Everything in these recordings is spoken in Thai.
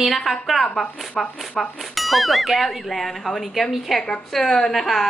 นี้นะคะกลับมาปับปับพบกับแก้วอีกแล้วนะคะ วันนี้แก้วมีแขกรับเชิญนะคะ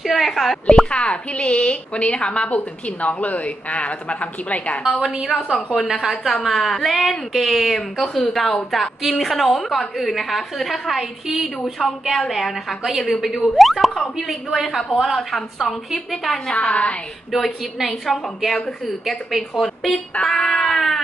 ชื่ออะไรคะลิกค่ะ พี่ลิกวันนี้นะคะมาบุกถึงถิ่นน้องเลยอ่าเราจะมาทำคลิปอะไรกันเอ่อวันนี้เราสองคนนะคะจะมาเล่นเกมก็คือเราจะกินขนมก่อนอื่นนะคะ คือถ้าใครที่ดูช่องแก้วแล้วนะคะ ก็อย่าลืมไปดูช่องของพี่ลิกด้วยนะคะ เพราะว่าเราทำสองคลิปด้วยกันนะคะ ใช่ โดยคลิปในช่องของแก้วก็คือแก้วจะเป็นคนปิดตา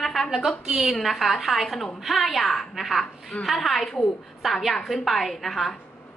นะคะ แล้วก็กินนะคะ ทายขนม 5 อย่างนะคะอืมถ้าทายถูก 3 อย่างขึ้นไปนะคะ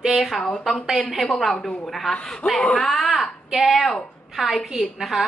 เจ้เขาต้องเต้นให้พวกเราดูนะคะ แต่ถ้าแก้วทายผิดนะคะ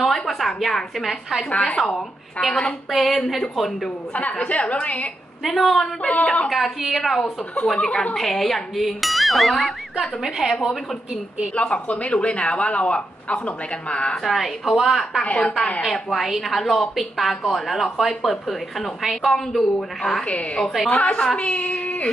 น้อยกว่า 3 อย่างใช่ไหมทายถูกแค่สองใช่แก้วก็ต้องเต้นให้ทุกคนดูถนัดไม่ใช่แบบเรื่องนี้ แน่นอนมันเป็นอ๋อกติกาที่เราสมควรในการแพ้อย่างยิ่งแต่ว่าก็อาจจะไม่แพ้เพราะว่าเป็นคนกินเก่งเราสองคนไม่รู้เลยนะว่าเราอะเอาขนมอะไรกันมา ใช่ เพราะว่าต่างคนแอบต่างแอบแอบไว้นะคะ รอปิดตาก่อนแล้วเราค่อยเปิดเผยขนมให้กล้องดูนะคะ โอเค โอเคทัชค่ะมี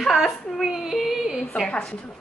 ทัชมีสัมผัสฉันเถอะ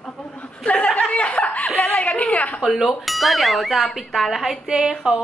เล่นอะไรกันเนี่ยเล่นอะไรกันเนี่ยคนลุกก็เดี๋ยวจะปิดตาแล้วให้เจ้เขา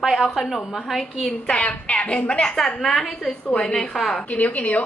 ไปเอาขนมมาให้กินแอบแอบเห็นปะเนี่ยจัดหน้าให้สวยๆหน่อยค่ะ กี่นิ้วกี่นิ้ว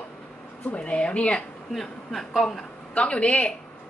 สวยแล้วเนี่ยเนี่ยหน้ากล้องอะกล้องอยู่นี่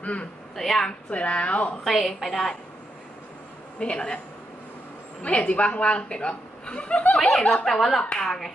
อืม สวยยังสวยแล้ว โอเคไปได้ ไม่เห็นเหรอเนี่ย ไม่เห็นจริงป่ะข้างล่างเห็นปะไม่เห็นหรอกแต่ว่าหลับตาไง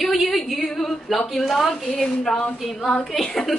ยูยูยูรอกินรอกินรอกินรอกิน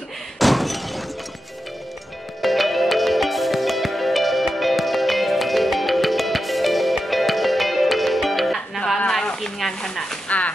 กินงานถนัดอะ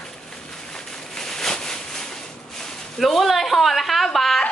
รู้เลยห่อละห้าบาท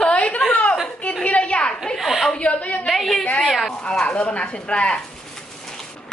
เฮ้ยก็ต้องเอากินทีละอย่างไม่อดเอาเยอะก็ยังงได้ยินเสียงเอาล่ะเริ่มแล้วนะชิ้นแรก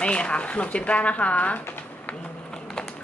นี่นะคะขนมชิ้นแรกนะคะนี่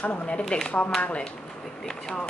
ขนมอันเนี้ยเด็กๆชอบมากเลย เด็กๆชอบ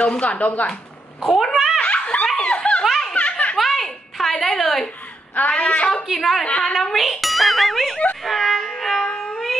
ดมก่อนดมก่อน คุณมากไม่ไม่ไม่ทายได้เลย อันนี้ชอบกินมากเลยฮานามิฮานามิฮานามิ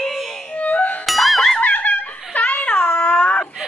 ใช่เหรอ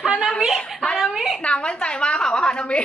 ฮานามิฮานามินางมั่นใจมากค่ะว่าฮานามิ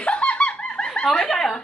เอาไม่ใช่เหรอ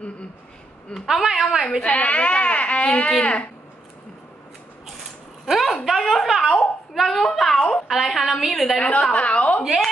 อืมอืมเอาใหม่เอาใหม่ไม่ใช่นะไม่ใช่นะแอะกินกินอืมไดโนเสาร์ไดโนเสาร์อะไรฮานามิหรือไดไดโนโนเสาเสาร์ร์เย้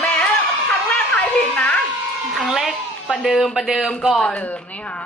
แหมครั้งแรกทายผิดนะ ครั้งแรกประเดิมประเดิมก่อน เดิมนี่ค่ะ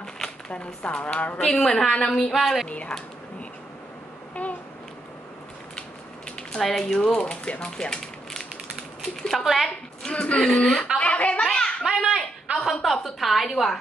ไดโนเสาร์กินเหมือนฮานามิมากเลย นี่นะคะนี่อะไรล่ะยูเสียงต้องเสียงช็อกโกแลตเอาเอาเพลงมาเนี่ยไม่ไม่เอาคำตอบสุดท้ายดีกว่า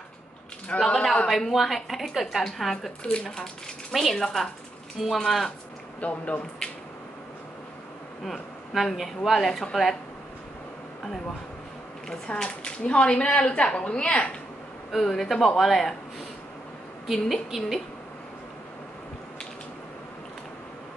เราก็เดาไปมั่วให้ให้เกิดการฮาเกิดขึ้นนะคะ ไม่เห็นหรอกค่ะ มั่วมากดมดมอืมนั่นไงว่าแล้วช็อกโกแลต อะไรวะรสชาติยี่ห้อนี้ไม่น่ารู้จักหรอกมั้งเนี่ยเออแล้วจะบอกว่าอะไรอะ กินดิ กินดิ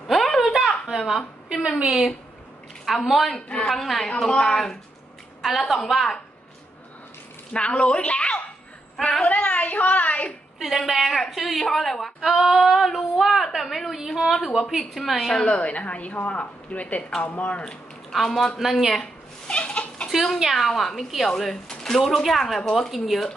เออรู้จักอะไรวะที่มันมีอัลมอนด์อยู่ข้างในตรงกลางอันละสองบาท นางรู้อีกแล้วนางรู้ได้ไงยี่ห้ออะไร สีแดงๆอะ ชื่อยี่ห้ออะไรวะ เออ รู้ว่า แต่ไม่รู้ยี่ห้อถือว่าผิดใช่ไหมเฉลยนะคะยี่ห้อ United Almond อัลมอนด์นั่นไง ชื่อมนยาวอะ ไม่เกี่ยวเลย รู้ทุกอย่างเลยเพราะว่ากินเยอะ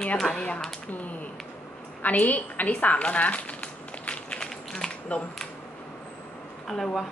นี่นะคะนี่นะคะนี่ อันนี้อันที่สามแล้วนะอะดม อะไรวะ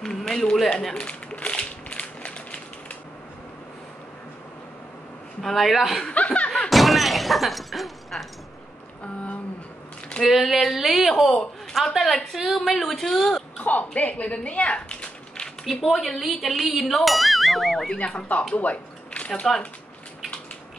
อืมไม่รู้เลยอันเนี้ย อะไรล่ะ อยู่ไหนอะอืมเรลลี่โห เอาแต่ละชื่อไม่รู้ชื่อของเด็กเลยนะเนี่ยปีโป้เยลลี่เจลลี่ยินโลโนจริงอยากคำตอบด้วย เดี๋ยวก่อน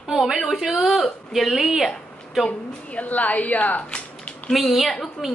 โหไม่รู้ชื่อ เยลลี่อะจงนี่อะไรอะหมีอะลูกหมี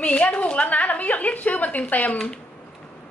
หมีอะถูกแล้วนะแต่ไม่อยากเรียกชื่อมันเต็มเต็ม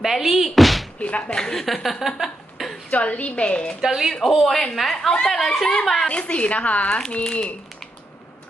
แบลลี่ๆผิดละแบรี่ Jolly Bear เจลลี่โอ้โหเห็นไหมเอาแต่ละชื่อมานี่สีนะคะ นี่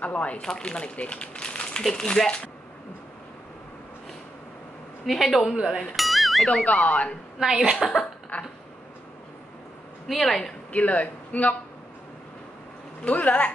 อร่อยชอบกินตอนเด็กเด็กอีกแล้วนี่ให้ดมหรืออะไรเนี่ยๆให้ดมก่อนไหนล่ะอะนี่อะไรเนี่ย กินเลยงับ รู้อยู่แล้วแหละ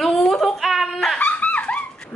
รู้ทุกอันน่ะ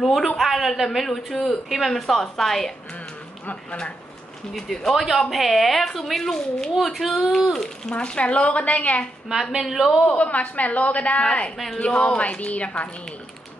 รู้ทุกอันอะแต่ไม่รู้ชื่อ ที่มันมันสอดไส้อะอืมมันมันนะจืดๆโอ้ยอมแพ้คือไม่รู้ชื่อมาร์ชแมลโล่ก็ได้ไงมาร์ชแมลโล่พูดว่ามาร์ชแมลโล่ก็ได้ Marshmallow ยี่ห้อไมดีนะคะนี่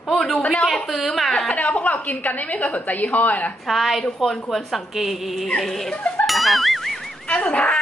โอ้ดูพี่แกซื้อมาแสดงว่าพวกเรากินกันนี่ไม่เคยสนใจยี่ห้อเลยนะ ใช่ทุกคนควรสังเกตนะคะอันสุดท้ายนะคะ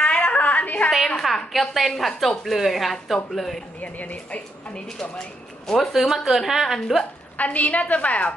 อันที่ห้าเต้นค่ะ แก้วเต้นค่ะ จบเลยค่ะ จบเลย อันนี้อันนี้อันนี้เอ้ยอันนี้ดีกว่าไหมโอ้ซื้อมาเกิน5อันด้วย อันนี้น่าจะแบบ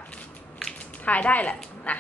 ทายได้แหละนะ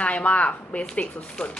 ง่ายมาก basicสุด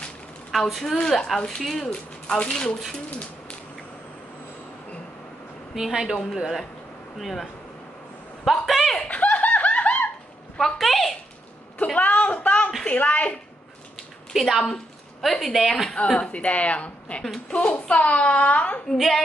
เอาชื่อ เอาชื่อ เอาที่รู้ชื่อๆอืมนี่ให้ดมเหลืออะไรนี่อะไรบ็อกกี้บ็อกกี้ถูกต้องถูกต้องสีอะไรสีดำเอ้ยสีแดงเออสีแดงเนี่ยอืมถูกสองเย้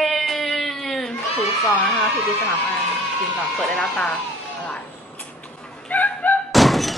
ถูกสองนะคะผิดดีสามอันกินก่อนเปิดได้แล้วตาอะไร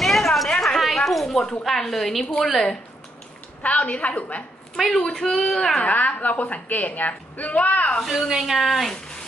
นี่เราเนี่ยทายทายถูถูกกหมดทุกอันเลยนี่พูดเลยปะถ้าเอานี้ทายถูกไหมไม่รู้ชื่ออะเห็นปะเราควรสังเกตไงจริงว่าชื่อง่าย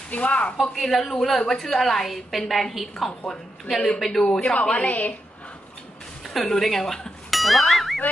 จริงว่าๆพอกินแล้วรู้เลยว่าชื่ออะไรเป็นแบรนด์ฮิตของคน อย่าลืมไปดูจะบอกว่าเลช่องพี่รู้ได้ไงวะเห็นปะเล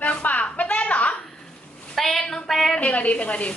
แมวปากไม่เต้นเหรอ เต้นต้องเต้นเพลงอะไรดีเพลงอะไรดี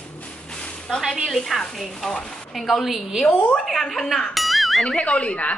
ต้องให้พี่ลิกหาเพลงก่อน เพลงเกาหลีโอ้ยงานถนัดอันนี้เพลงเกาหลีนะ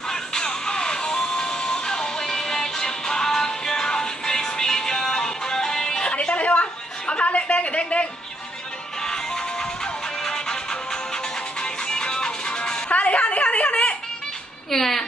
อันนี้เต้นเลยใช่ปะเอาท่าเด้งเด้งเด้งเด้งท่านี้ท่านี้ท่านี้ท่านี้ยังไงอะ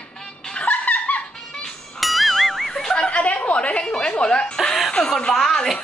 เป็นคนบ้าเลย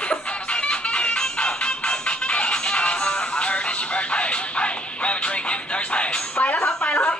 ไปแล้วครับ ไปแล้วครับ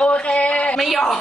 โอเค ไม่ยอม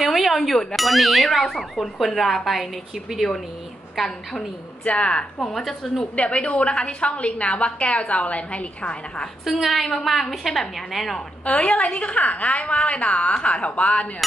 ยังไม่ยอมหยุดนะ วันนี้เราสองคนควรลาไปในคลิปวิดีโอนี้กันเท่านี้จ้าหวังว่าจะสนุกเดี๋ยวไปดูนะคะที่ช่องลิกนะว่าแก้วจะเอาอะไรมาให้ลิกทายนะคะ ซึ่งง่ายมากๆ ไม่ใช่แบบนี้แน่นอน เอ้ยอะไรนี่ก็หาง่ายมากเลยนะหาแถวบ้านเนี่ย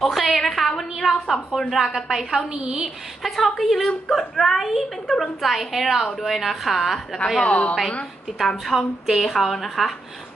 โอเคนะคะ วันนี้เราสองคนลากันไปเท่านี้ ถ้าชอบก็อย่าลืมกดไลค์เป็นกำลังใจให้เราด้วยนะคะ แล้วก็อย่าลืมไปติดตามช่องเจเขานะคะ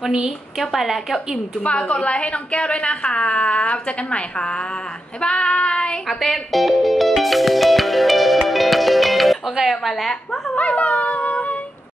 วันนี้แก้วไปแล้วแก้วอิ่มจุงฝากเลยกดไลค์ให้น้องแก้วด้วยนะคะเจอกันใหม่ค่ะบ๊ายบายอาเต้นโอเคไปแล้วบ๊ายบาย